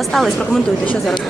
Остались, прокоментуйте, що зараз.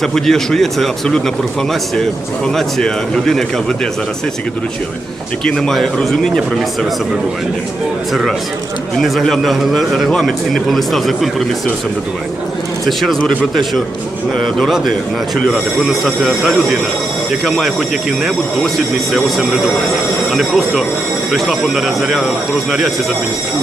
Ця подія, що є, це абсолютна профанація, профанація людини, яка веде зараз сесію, які доручили, який не має розуміння про місцеве самоврядування. Це раз. Він не заглянув на регламент і не полистав закон про місцеве самоврядування. Це ще раз говорить про те, що е, до ради, на чолі ради, повинна стати та людина, яка має хоч який-небудь досвід місцевого самоврядування, а не просто прийшла по наря- по рознарядці з адміністрації.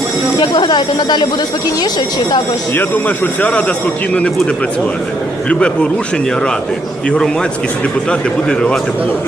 Як ви гадаєте, надалі буде спокійніше чи також? Я думаю, що ця рада спокійно не буде працювати. Любе порушення ради і громадськість, і депутати буде реагувати блоком.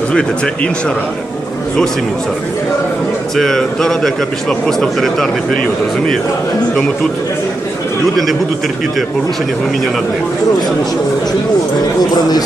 Розумієте, це інша рада. Зовсім інша рада. Це та рада, яка пішла в поставторитарний період, розумієте? Тому тут люди не будуть терпіти порушення глуміння над ним. Чому обраний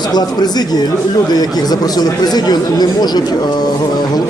склад президії, люди, яких запросили в президію, не можуть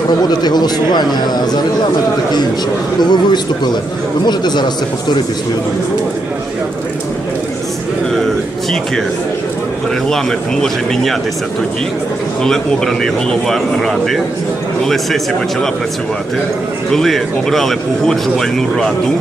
проводити голосування за регламент і таке інше? Ну ви виступили. Ви можете зараз це повторити свою думку? Тільки регламент може мінятися тоді, коли обраний голова ради, коли сесія почала працювати, коли обрали погоджувальну раду,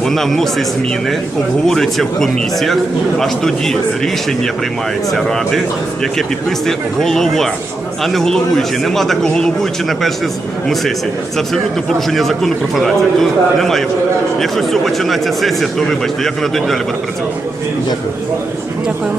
вона вносить зміни, обговорюється в комісіях, аж тоді рішення приймається ради, яке підписує голова, а не головуючий. Нема такого головуючого на першій сесії. Це абсолютно порушення закону про федерацію. Тут немає. Якщо з цього починається сесія, то вибачте, як вона тоді далі буде працювати. Дякую. Дякуємо.